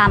าม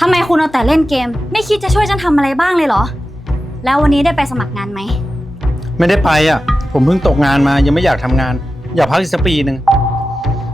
ทำไมคุณเอาแต่เล่นเกม ไม่คิดจะช่วยฉันทำอะไรบ้างเลยเหรอ แล้ววันนี้ได้ไปสมัครงานไหม ไม่ได้ไปอะ ผมเพิ่งตกงานมายังไม่อยากทำงาน อยากพักอีกสักปีหนึ่ง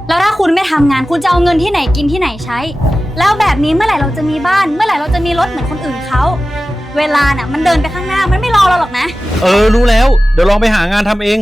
แล้วถ้าคุณไม่ทำงานคุณจะเอาเงินที่ไหนกินที่ไหนใช้ แล้วแบบนี้เมื่อไหร่เราจะมีบ้าน เมื่อไหร่เราจะมีรถเหมือนคนอื่นเขา เวลาน่ะมันเดินไปข้างหน้ามันไม่รอเราหรอกนะ เออรู้แล้ว เดี๋ยวลองไปหางานทำเอง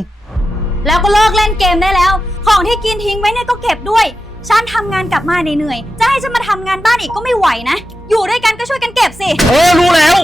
แล้วก็เลิกเล่นเกมได้แล้ว ของที่กินทิ้งไว้เนี่ยก็เก็บด้วย ฉันทำงานกลับมาเหนื่อยๆจะให้ฉันมาทำงานบ้านอีกก็ไม่ไหวนะ อยู่ด้วยกันก็ช่วยกันเก็บสิ เออรู้แล้ว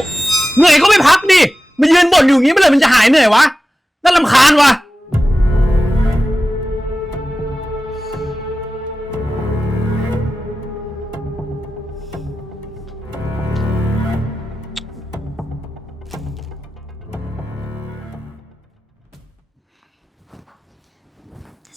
เหนื่อยก็ไม่พักดิมายืนบ่นอยู่อย่างนี้เมื่อไหร่มันจะหายเหนื่อยวะน่าลำคาญวะ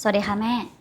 สวัสดีค่ะแม่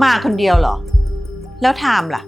มาคนเดียวเหรอ แล้วไทม์ล่ะ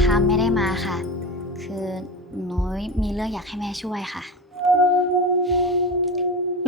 ทามไม่ได้มาค่ะ คือหนูมีเรื่องอยากให้แม่ช่วยค่ะ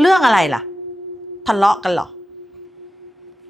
เรื่องอะไรล่ะ ทะเลาะกันเหรอ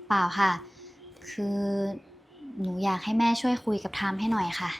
เปล่าค่ะ คือหนูอยากให้แม่ช่วยคุยกับทามให้หน่อยค่ะ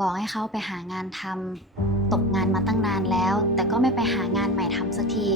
บอกให้เขาไปหางานทำตกงานมาตั้งนานแล้ว แต่ก็ไม่ไปหางานใหม่ทำสักที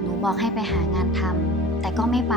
หนูบอกให้ไปหางานทำแต่ก็ไม่ไป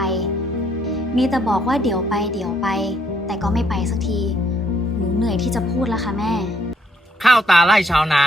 มีแต่บอกว่าเดี๋ยวไปเดี๋ยวไป แต่ก็ไม่ไปสักที หนูเหนื่อยที่จะพูดแล้วค่ะแม่ ข้าวตาไล่ชาวนา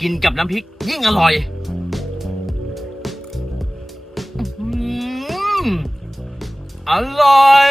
กินกับน้ำพริกยิ่งอร่อยอื้อหืออร่อย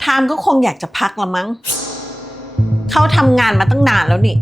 ไทม์ก็คงอยากจะพักละมั้ง เขาทำงานมาตั้งนานแล้วนี่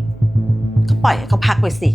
ก็ปล่อยให้เขาพักไปสิ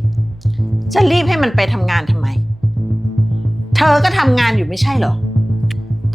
จะรีบให้มันไปทำงานทำไม เธอก็ทำงานอยู่ไม่ใช่เหรอ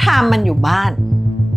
ทม์มันอยู่บ้าน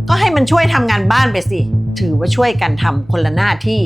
ก็ให้มันช่วยทำงานบ้านไปสิ ถือว่าช่วยกันทำคนละหน้าที่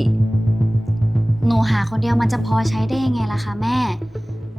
หนูหาคนเดียวมันจะพอใช้ได้ยังไงล่ะคะแม่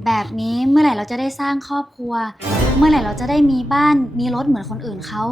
แบบนี้เมื่อไหร่เราจะได้สร้างครอบครัว เมื่อไหร่เราจะได้มีบ้านมีรถเหมือนคนอื่นเขา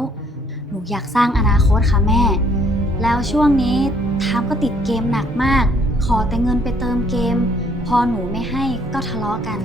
หนูอยากสร้างอนาคตค่ะแม่ แล้วช่วงนี้ทามก็ติดเกมหนักมาก ขอแต่เงินไปเติมเกม พอหนูไม่ให้ก็ทะเลาะกัน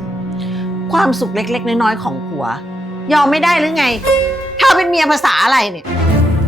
ความสุขเล็ก ๆ น้อยๆของผัว ยอมไม่ได้หรือไง ถ้าเป็นเมียภาษาอะไรเนี่ย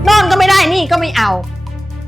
นอนก็ไม่ได้นี่ก็ไม่เอา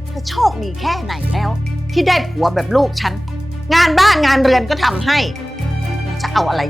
เธอโชคดีแค่ไหนแล้ว ที่ได้ผัวแบบลูกฉัน งานบ้านงานเรือนก็ทำให้ จะเอาอะไร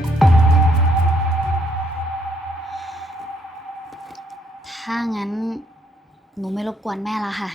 ถ้างั้น หนูไม่รบกวนแม่แล้วค่ะ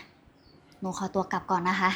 หนูขอตัวกลับก่อนนะคะ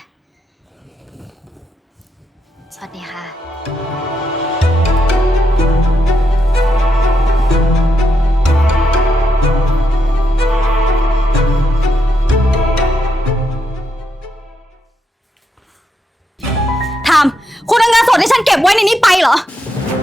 สวัสดีค่ะ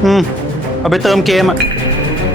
อืมเอาไปเติมเกมอะ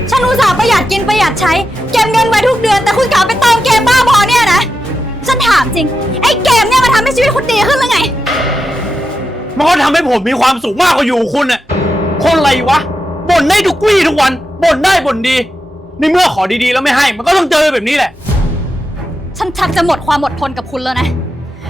ฉันอุตส่าห์ประหยัดกินประหยัดใช้ เก็บเงินไว้ทุกเดือน แต่คุณกลับไปเติมเกมบ้าบอเนี่ยนะ ฉันถามจริง ไอ้เกมเนี่ยมันทำให้ชีวิตคุณดีขึ้นหรือไง มันก็ทำให้ผมมีความสุขมากกว่าอยู่กับคุณอะคนอะไรวะบ่นได้ทุกวี่ทุกวันบ่นได้บ่นดีในเมื่อขอดีๆแล้วไม่ให้ มันก็ต้องเจอแบบนี้แหละ ฉันชักจะหมดความอดทนกับคุณแล้วนะ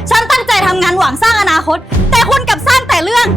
ฉันตั้งใจทำงานหวังสร้างอนาคต แต่คุณกลับสร้างแต่เรื่อง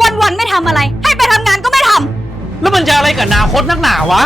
วันๆไม่ทำอะไร ให้ไปทำงานก็ไม่ทำแล้วมันจะอะไรกับอนาคตนักหนาวะ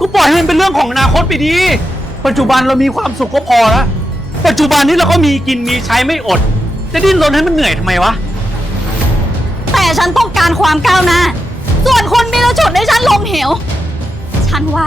ก็ปล่อยให้มันเป็นเรื่องของอนาคตไปดี ปัจจุบันเรามีความสุขก็พอแล้วปัจจุบันนี้เราก็มีกินมีใช้ไม่อด จะดิ้นรนให้มันเหนื่อยทำไมวะ แต่ฉันต้องการความก้าวหน้า ส่วนคุณมีแต่ฉุดให้ฉันลงเหว ฉันว่า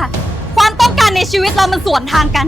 ความต้องการในชีวิตเรามันสวนทางกัน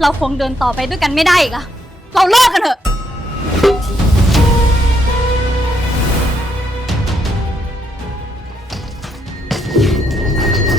เราคงเดินต่อไปด้วยกันไม่ได้อีกแล้วเราเลิกกันเถอะ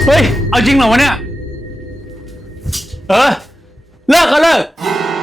เฮ้ย เอาจริงเหรอวะเนี่ย เออ เลิกก็เลิก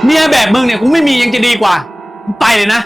เมียแบบมึงเนี่ยกูไม่มียังจะดีกว่า ไปเลยนะ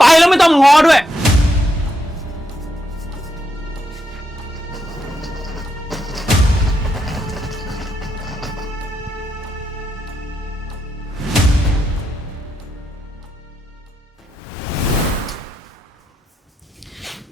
ไปแล้วไม่ต้องง้อด้วย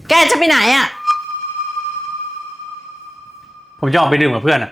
แกจะไปไหนอะ ผมจะออกไปดื่มกับเพื่อนอะ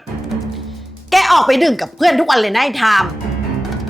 แกออกไปดื่มกับเพื่อนทุกวันเลยนะไอ้ไทม์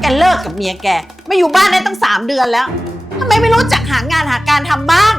แกเลิกกับเมียแกมาอยู่บ้านได้ตั้งสามเดือนแล้วทำไมไม่รู้จักหางานหาการทำบ้าง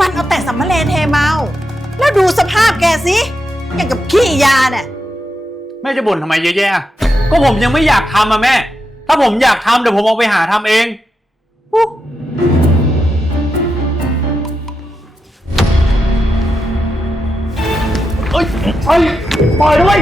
วันๆเอาแต่สัมภเลเทเมา แล้วดูสภาพแกสิอย่างกับขี้ยาเนี่ย แม่จะบ่นทำไมเยอะแยะก็ผมยังไม่อยากทำอะแม่ ถ้าผมอยากทำเดี๋ยวผมเอาไปหาทำเอง เอ้ยเอ้ยปล่อยด้วย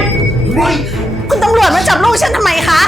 คุณตำรวจมาจับลูกฉันทำไมคะ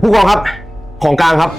ผู้กองครับ ของกลางครับ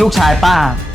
ลูกชายป้า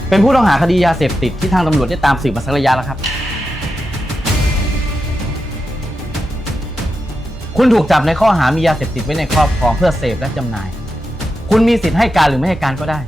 เป็นผู้ต้องหาคดียาเสพติดที่ทางตำรวจได้ตามสืบมาสักระยะแล้วครับ คุณถูกจับในข้อหามียาเสพติดไว้ในครอบครองเพื่อเสพและจำหน่าย คุณมีสิทธิ์ให้การหรือไม่ให้การก็ได้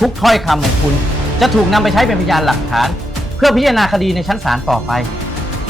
ทุกถ้อยคำของคุณ จะถูกนำไปใช้เป็นพยานหลักฐาน เพื่อพิจารณาคดีในชั้นศาลต่อไป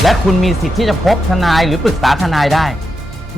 และคุณมีสิทธิ์ที่จะพบทนายหรือปรึกษาทนายได้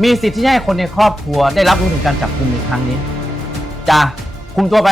มีสิทธิ์ที่จะให้คนในครอบครัวได้รับรู้ถึงการจับกุมในครั้งนี้จ่าคุมตัวไป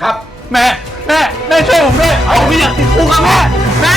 ครับ แม่ แม่ แม่ช่วยผมด้วย เอาไม่อยากติดคุกครับแม่ แม่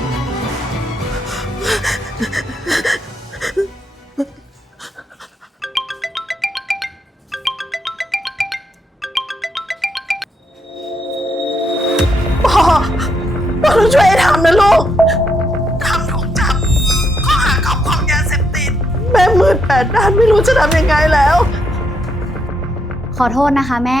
โทษนะคะแม่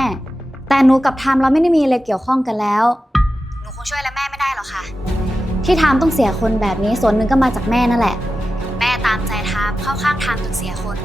แต่หนูกับทามเราไม่ได้มีอะไรเกี่ยวข้องกันแล้ว หนูคงช่วยอะไรแม่ไม่ได้หรอกค่ะ ที่ทามต้องเสียคนแบบนี้ส่วนหนึ่งก็มาจากแม่นั่นแหละ แม่ตามใจทามเข้าข้างทามจนเสียคน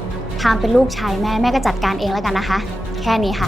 ทามเป็นลูกชายแม่แม่ก็จัดการเองแล้วกันนะคะ แค่นี้ค่ะ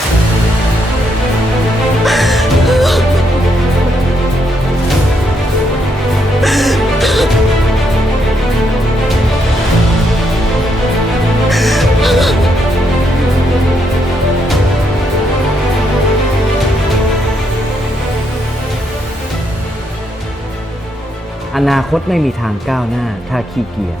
นาคตไม่มีทางก้าวหน้าถ้าขี้เกียจ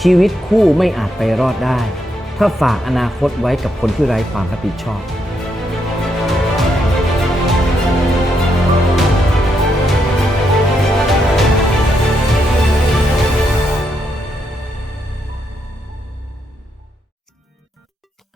ชีวิตคู่ไม่อาจไปรอดได้ ถ้าฝากอนาคตไว้กับคนที่ไร้ความรับผิดชอบ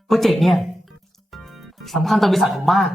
โปรเจกต์เนี่ยสำคัญต่อบริษัทผมมาก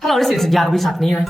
ถ้าเราได้เซ็นสัญญากับบริษัทนี้นะ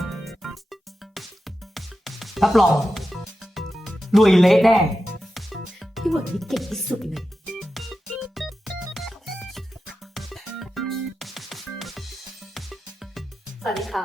รับรองรวยเละแน่ พี่หวังนี่เก่งที่สุดเลยสวัสดีค่ะ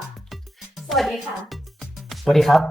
สวัสดีค่ะ สวัสดีครับ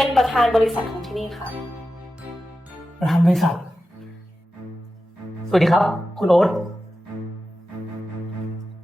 เป็นประธานบริษัทของที่นี่ค่ะ ประธานบริษัท สวัสดีครับ คุณโอ๊ต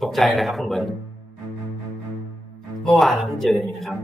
ตกใจเลยครับคุณเบิร์นเมื่อวานเราเพิ่งเจอกันอยู่นะครับ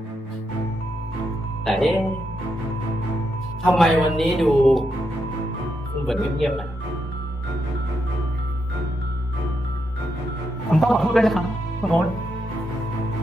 แต่เอ๊ะทำไมวันนี้ดู คุณเบิร์นเงียบๆนะผมต้องขอโทษด้วยนะครับ คุณโอ๊ต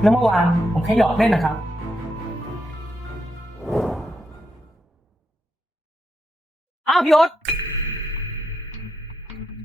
แล้วเมื่อวานผมแค่หยอกเล่นนะครับาวพี่โอ๊ต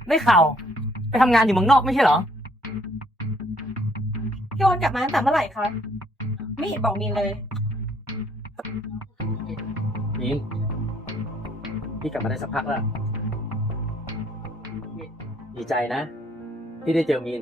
ได้ข่าวไปทำงานอยู่เมืองนอกไม่ใช่เหรอ พี่โอ๊ตกลับมาตั้งแต่เมื่อไหร่คะไม่เห็นบอกมีนเลยมีนพี่กลับมาได้สักพักแล้วดีใจนะ ที่ได้เจอมีน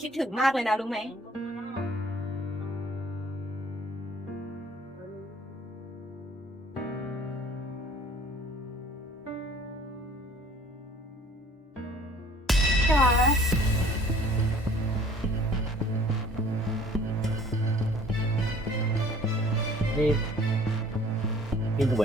คิดถึงมากเลยนะรู้ไหม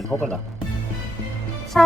คบกันเหรอ ใช่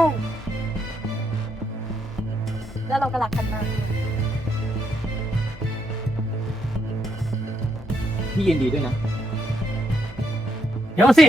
แล้วเราก็รักกันมากพี่ยินดีด้วยนะ เดี๋ยวสิ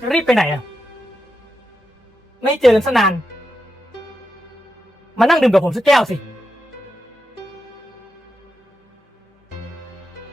จะรีบไปไหนอะ ไม่เจอกันสนาน มานั่งดื่มกับผมสักแก้วสิ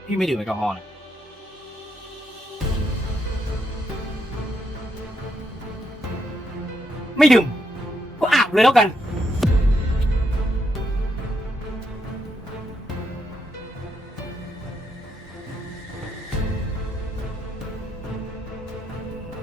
พี่ไม่ดื่มแอลกอฮอล์นะ ไม่ดื่ม ก็อาบเลยแล้วกัน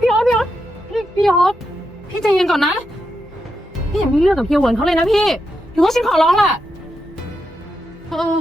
พี่ออสพี่ออสพี่พี่ออสพี่ใจเย็นก่อนนะ พี่อย่ามีเรื่องกับเฮียเหวินเขาเลยนะพี่ถือว่าฉันขอร้องล่ะเออ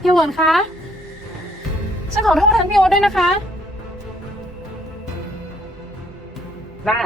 เฮียเหวินคะฉันขอโทษแทนพี่ออสด้วยนะคะ นะ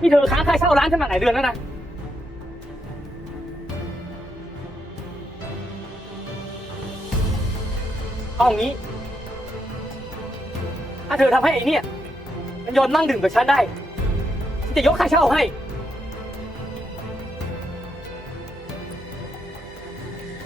นี่เธอค้างค่าเช่าร้านฉันมาหลายเดือนแล้วนะ เอางี้ ถ้าเธอทำให้ไอ้เนี่ย มันยอมนั่งดื่มกับฉันได้ ฉันจะยกค่าเช่าให้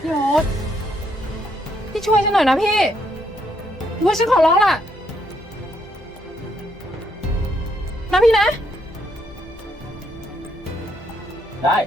พี่ออสพี่ช่วยฉันหน่อยนะพี่ถือว่าฉันขอร้องล่ะ นะพี่นะ ได้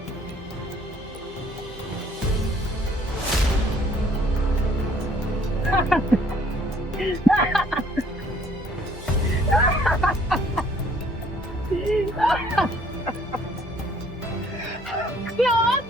พี่ออส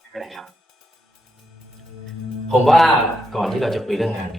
ไม่เป็นไรครับ ผมว่าก่อนที่เราจะคุยเรื่องงาน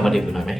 เรามาดื่มกันหน่อยไหม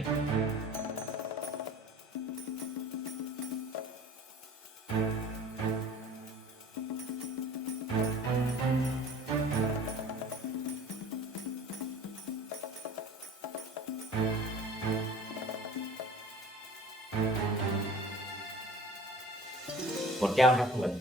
หมดแก้วครับคุณเหมือน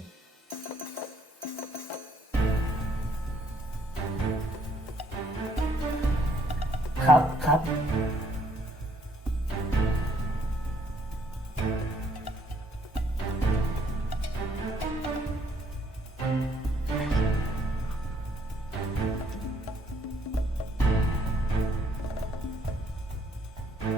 ครับครับ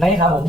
ได้ครับผม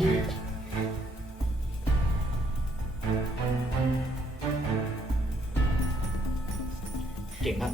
เก่งมาก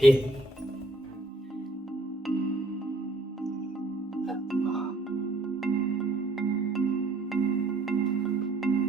พี่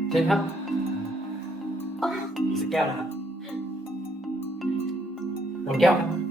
เชิญครับ อีกสักแก้วนะครับหมดแก้วครับ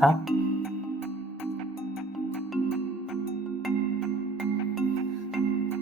ครับ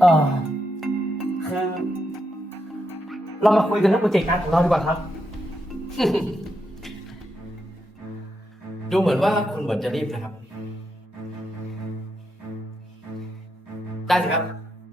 เออคือ เรามาคุยกันเรื่องโปรเจกต์งานของเราดีกว่าครับ ดูเหมือนว่าคุณเหมือนจะรีบนะครับ ได้สิครับ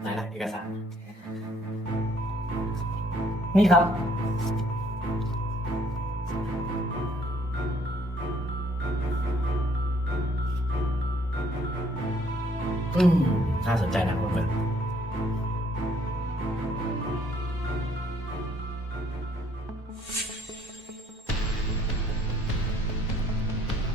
ไหนล่ะเอกสาร นี่ครับ น่าสนใจนะคุณเพื่อน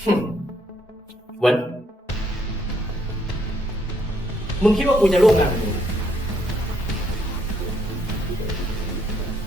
เหวินมึงคิดว่ากูจะร่วมงานกับมึง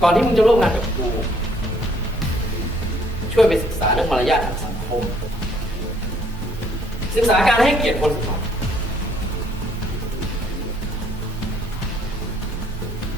ก่อนที่มึงจะร่วมงานกับกู ช่วยไปศึกษาเรื่องมารยาททางสังคม ศึกษาการให้เกียรติคนสักหน่อย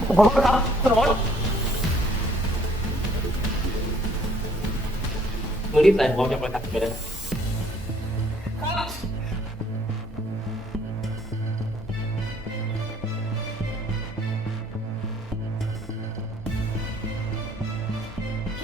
ผมขอโทษครับคุณโอ๊ตมึงรีบใส่หัวออกจากบริษัทไปเลยครั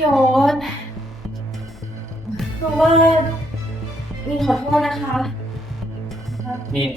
พี่โอ๊ตคือว่ามีขอโทษนะคะนี่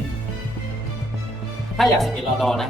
ถ้าอยากสกินรอดอนะ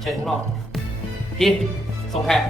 เชิญข้างนอกพี่ส่งแขกค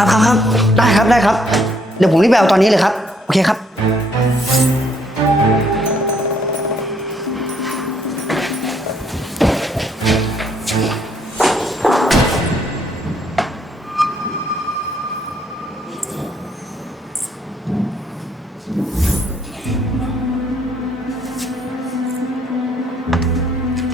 ครับครับครับได้ครับได้ครับ เดี๋ยวผมรีบไปเอาตอนนี้เลยครับ โอเคครับ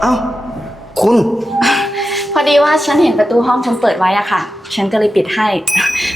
เอ้า คุณ อดีว่าฉันเห็นประตูห้องคุณเปิดไว้อะค่ะ ฉันก็เลยปิดให้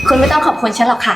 คุณไม่ต้องขอบคุณฉันหรอกค่ะ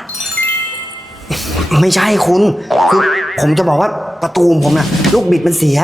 ไม่ใช่คุณคือผมจะบอกว่าประตูของผมนะลูกบิดมันเสีย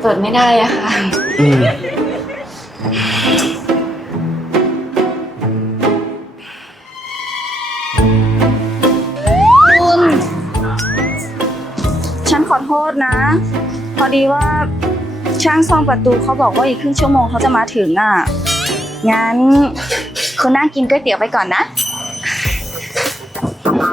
เปิดไม่ได้อะค่ะ อืม ฉันขอโทษนะ พอดีว่าช่างซ่อมประตูเขาบอกว่าอีกครึ่งชั่วโมงเขาจะมาถึงอะ งั้นคุณนั่งกินก๋วยเตี๋ยวไปก่อนนะ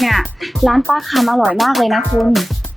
เนี่ยร้านป้าคำอร่อยมากเลยนะคุณ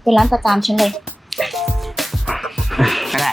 เป็นร้านประจำฉันเลย ก็ได้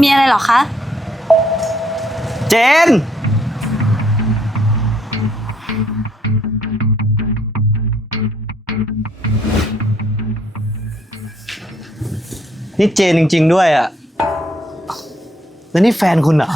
มีอะไรเหรอคะ เจน นี่เจนจริง ๆ ด้วยอะแล้วนี่แฟนคุณเหรอ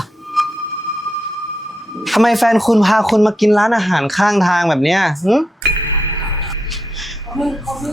ทำไมแฟนคุณพาคุณมากินร้านอาหารข้างทางแบบเนี้ยหึ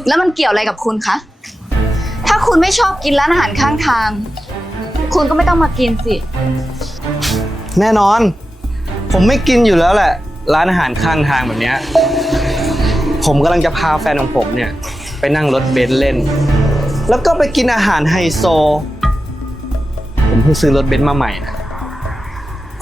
แล้วมันเกี่ยวอะไรกับคุณคะ ถ้าคุณไม่ชอบกินร้านอาหารข้างทาง คุณก็ไม่ต้องมากินสิ แน่นอน ผมไม่กินอยู่แล้วแหละ ร้านอาหารข้างทางแบบเนี้ยผมกำลังจะพาแฟนของผมเนี่ย ไปนั่งรถเบนซ์เล่น แล้วก็ไปกินอาหารไฮโซ ผมเพิ่งซื้อรถเบนซ์มาใหม่นะ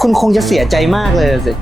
คุณคงจะเสียใจมากเลยสิ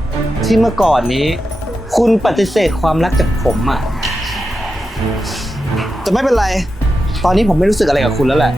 ที่เมื่อก่อนนี้ คุณปฏิเสธความรักจากผมอะแต่ไม่เป็นไร ตอนนี้ผมไม่รู้สึกอะไรกับคุณแล้วแหละ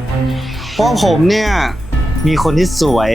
เพราะผมเนี่ยมีคนที่สวย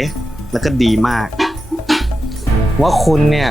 แล้วก็ดีมาก ว่าคุณเนี่ย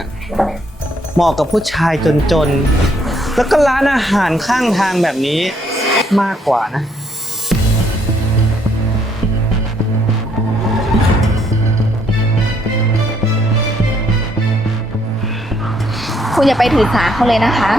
เหมาะกับผู้ชายจนๆ แล้วก็ร้านอาหารข้างทางแบบนี้มากกว่านะ คุณอย่าไปถือสาเขาเลยนะคะ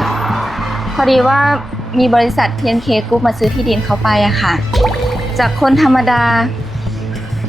พอดีว่ามีบริษัท TNK Group มาซื้อที่ดินเขาไปอะค่ะ จากคนธรรมดา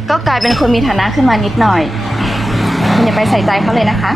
ก็กลายเป็นคนมีฐานะขึ้นมานิดหน่อย อย่าไปใส่ใจเขาเลยนะคะ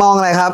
มองอะไรครับ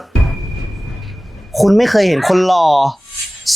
คุณไม่เคยเห็นคนหล่อ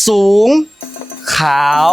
สูง ขาว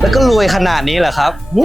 แล้วก็รวยขนาดนี้เหรอครับหึ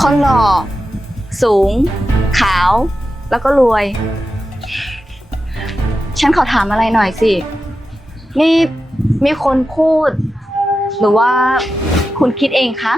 คนหล่อ สูง ขาว แล้วก็รวย ฉันขอถามอะไรหน่อยสิ นี่มีคนพูด หรือว่าคุณคิดเองคะ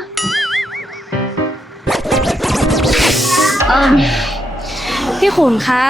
เอิ่มพี่ขุนคะ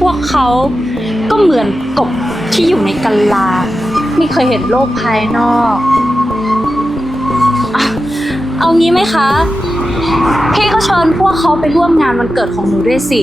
พวกเขาก็เหมือนกบที่อยู่ในกัลลา ไม่เคยเห็นโลกภายนอกอะเอางี้ไหมคะ พี่ก็เชิญพวกเขาไปร่วมงานวันเกิดของหนูด้วยสิ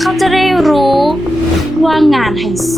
เขาจะได้รู้ ว่างานไฮโซ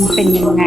มันเป็นยังไง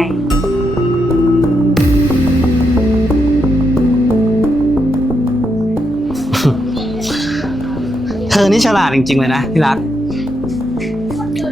เธอนี่ฉลาดจริง ๆ เลยนะที่รัก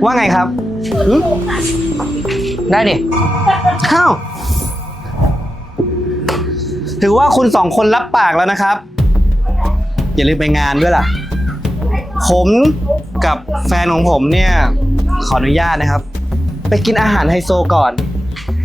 ว่าไงครับหึได้ดิอ้าวถือว่าคุณสองคนรับปากแล้วนะครับ อย่าลืมไปงานด้วยล่ะ ผมกับแฟนของผมเนี่ย ขออนุญาตนะครับ ไปกินอาหารไฮโซก่อน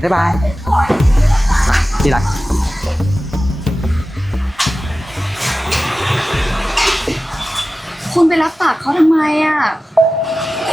บ๊ายบายอะที่รักคุณไปรับปากเขาทำไมอะ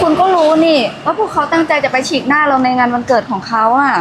คุณก็รู้นี่ว่าพวกเขาตั้งใจจะไปฉีกหน้าเราในงานวันเกิดของเขาอะ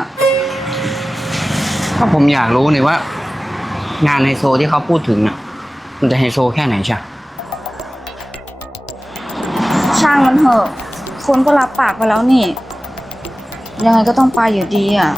ก็ผมอยากรู้นี่ว่า งานไฮโซที่เขาพูดถึงน่ะ มันจะไฮโซแค่ไหนใช่ ช่างมันเถอะ คุณก็รับปากไปแล้วนี่ ยังไงก็ต้องไปอยู่ดีอะ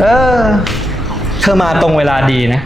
เออ อมาตรงเวลาดีนะ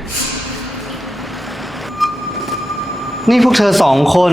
นี่พวกเธอสองคน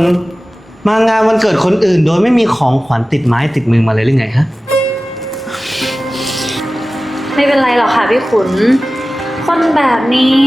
มางานวันเกิดคนอื่น โดยไม่มีของขวัญติดไม้ติดมือมาเลยหรือไงฮะ ไม่เป็นไรหรอกค่ะพี่ขุน คนแบบนี้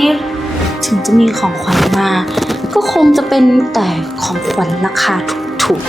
ถึงจะมีของขวัญมา ก็คงจะเป็นแต่ของขวัญราคาถูก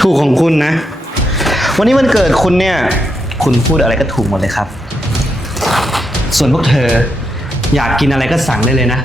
ถูกของคุณนะ วันนี้วันเกิดคุณเนี่ย คุณพูดอะไรก็ถูกหมดเลยครับ ส่วนพวกเธอ อยากกินอะไรก็สั่งได้เลยนะ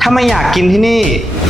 ถ้าไม่อยากกินที่นี่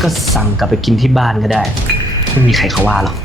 ก็สั่งกลับไปกินที่บ้านก็ได้ ไม่มีใครเขาว่าหรอก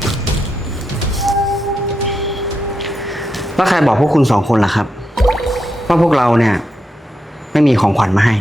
แล้วใครบอกพวกคุณสองคนล่ะครับ ว่าพวกเราเนี่ย ไม่มีของขวัญมาให้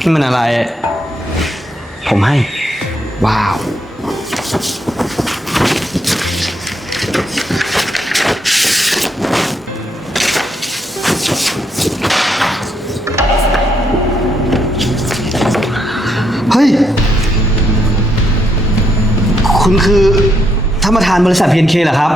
นี่มันอะไร ผมให้ ว้าว คุณคือท่านประธานบริษัท PNK เหรอครับ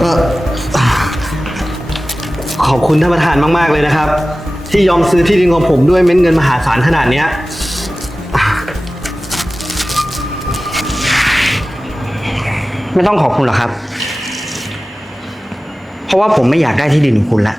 เออขอบคุณท่านประธานมาก ๆ เลยนะครับ ที่ยอมซื้อที่ดินของผมด้วยเม็ดเงินมหาศาลขนาดเนี้ยไม่ต้องขอบคุณหรอกครับ เพราะว่าผมไม่อยากได้ที่ดินของคุณละ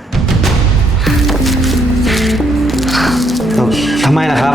ทำไมล่ะครับ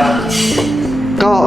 ก็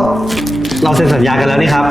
เราเซ็นสัญญากันแล้วนี่ครับ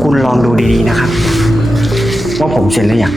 คุณลองดูดีๆนะครับ ว่าผมเซ็นหรือยัง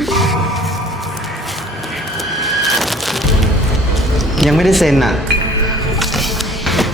ยังไม่ได้เซ็นอะ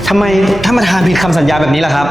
ทำไมท่านประธานผิดคำสัญญาแบบนี้ล่ะครับ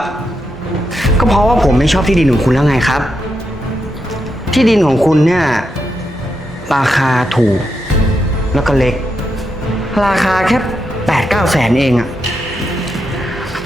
ก็เพราะว่าผมไม่ชอบที่ดินของคุณแล้วไงครับ ที่ดินของคุณเนี่ยราคาถูก แล้วก็เล็ก ราคาแค่แปดเก้าแสนเองอะ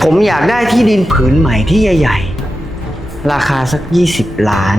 ผมอยากได้ที่ดินผืนใหม่ที่ใหญ่ๆ ราคาสักยี่สิบล้าน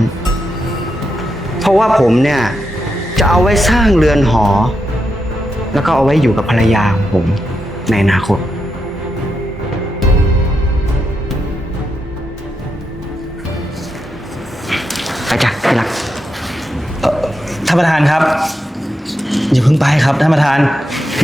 เพราะว่าผมเนี่ย จะเอาไว้สร้างเรือนหอ แล้วก็เอาไว้อยู่กับภรรยาของผมในอนาคต ไปจ้ะที่รัก ท่านประธานครับ อย่าเพิ่งไปครับท่านประธาน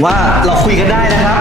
ว่าเราคุยกันได้นะครับ